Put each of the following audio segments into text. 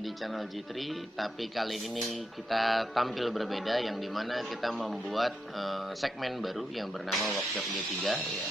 lagi di channel G3 Tapi kali ini kita tampil berbeda Yang di mana kita membuat uh, segmen baru yang bernama Workshop G3 ya.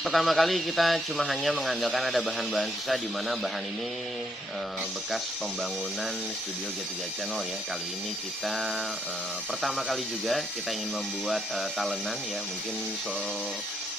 Pertama kali kita cuma hanya mengandalkan ada bahan-bahan sisa di mana bahan ini uh, bekas pembangunan studio G3 Channel ya. Kali ini kita uh, pertama kali juga kita ingin membuat uh, talenan ya. Mungkin so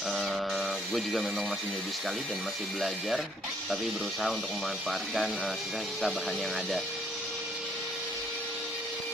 uh, gue juga memang masih newbie sekali dan masih belajar tapi berusaha untuk memanfaatkan uh, sisa-sisa bahan yang ada.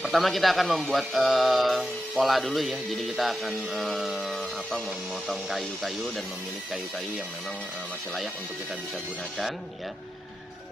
Pertama kita akan membuat uh, pola dulu ya. Jadi kita akan uh, apa memotong kayu-kayu dan memilih kayu-kayu yang memang uh, masih layak untuk kita bisa gunakan ya.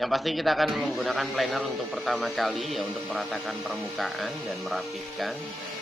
Yang pasti kita akan menggunakan planer untuk pertama kali ya untuk meratakan permukaan dan merapihkan. nah,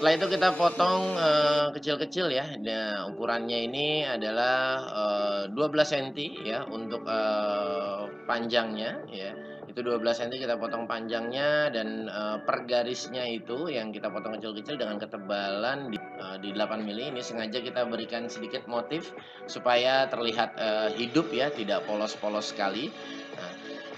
setelah itu kita potong eh, kecil-kecil uh, ya. Nah, ukurannya ini adalah uh, 12 cm ya untuk uh, panjangnya ya. Itu 12 cm kita potong panjangnya dan uh, per garisnya itu yang kita potong kecil-kecil dengan ketebalan di, uh, di 8 mili ini sengaja kita berikan sedikit motif supaya terlihat uh, hidup ya tidak polos-polos sekali. Nah,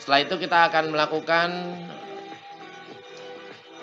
setelah itu kita akan melakukan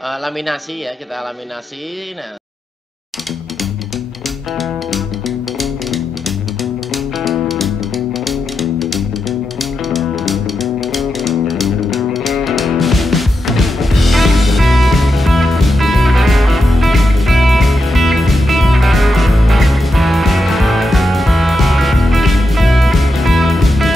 uh, laminasi ya kita laminasi nah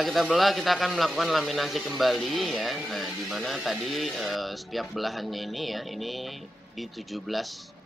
Setelah kita belah, kita akan melakukan laminasi kembali ya. Nah, di mana tadi eh, setiap belahannya ini ya, ini di 17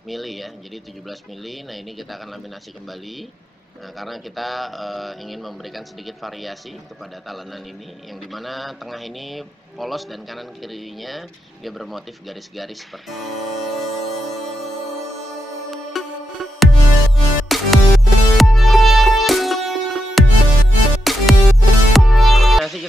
mili ya. Jadi 17 mili. Nah, ini kita akan laminasi kembali. Nah, karena kita eh, ingin memberikan sedikit variasi kepada talenan ini, yang di mana tengah ini polos dan kanan kirinya dia bermotif garis-garis seperti ini.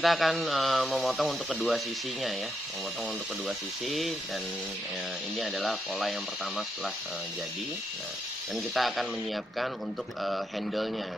Kita akan uh, memotong untuk kedua sisinya ya. Memotong untuk kedua sisi dan uh, ini adalah pola yang pertama setelah uh, jadi. Nah, dan kita akan menyiapkan untuk uh, handle-nya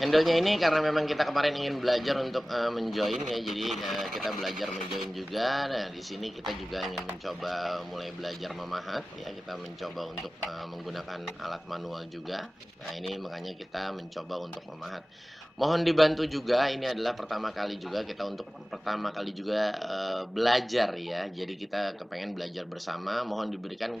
handle-nya ini karena memang kita kemarin ingin belajar untuk uh, menjoin ya jadi uh, kita belajar menjoin juga nah di sini kita juga ingin mencoba mulai belajar memahat ya kita mencoba untuk uh, menggunakan alat manual juga nah ini makanya kita mencoba untuk memahat Mohon dibantu juga, ini adalah pertama kali juga kita untuk pertama kali juga uh, belajar ya. Jadi kita kepengen belajar bersama. Mohon diberikan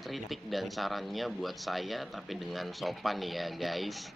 kritik dan sarannya buat saya, tapi dengan sopan ya guys.